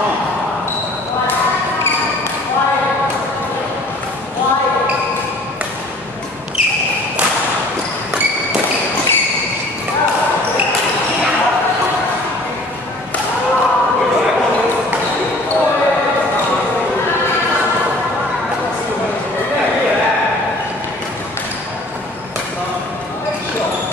Trump.